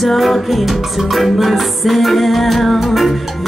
talking to myself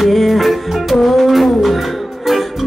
Yeah, oh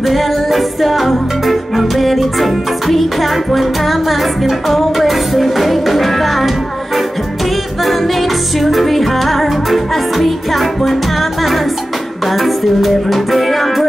Better let's stop My meditate Speak up when I'm asking Always they think goodbye. Even it should be hard. I speak up when I'm asked But still every day I'm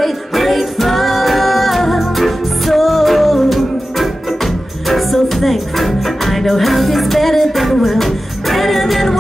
is better than wealth, better than.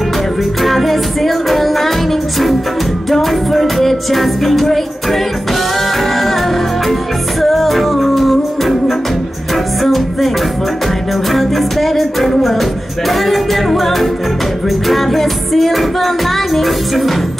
And every cloud has silver lining too. Don't forget, just be great, grateful. So, so thankful. I know health is better than wealth, better than. And every cloud has silver lining too.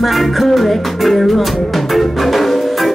My correctly wrong?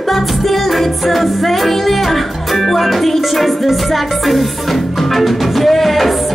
But still, it's a failure. What teaches the success? Yes,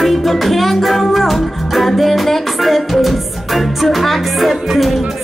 people can go wrong, but their next step is to accept things.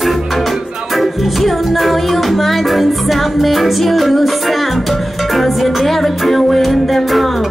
You know you might win some, and you lose some, cause you never can win them all.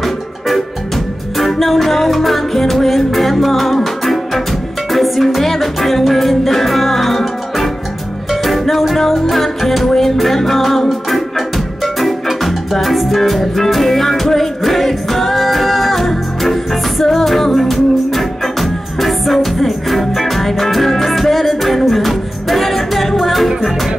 No, no one can win them all.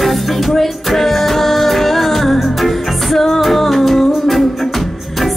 Just be grateful. So,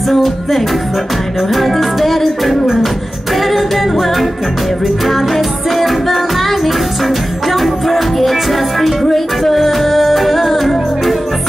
so thankful. I know health is better than wealth, better than wealth. And every cloud has silver lining too. Don't forget, just be grateful.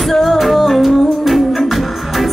So,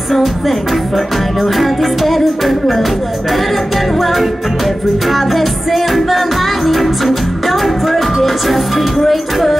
so thankful. I know health is better than wealth, better than wealth. And every cloud has silver lining too. Don't forget, just be grateful.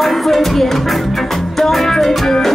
Don't forget, don't forget.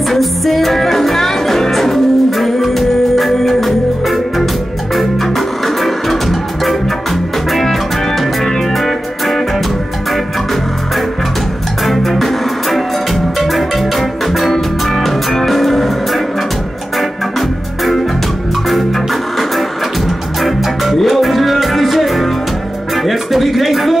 Jste vy grateful.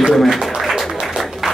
Děkujeme.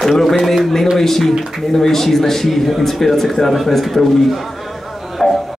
To nej, nejnovější, nejnovější z naší inspirace, která hezky proudí.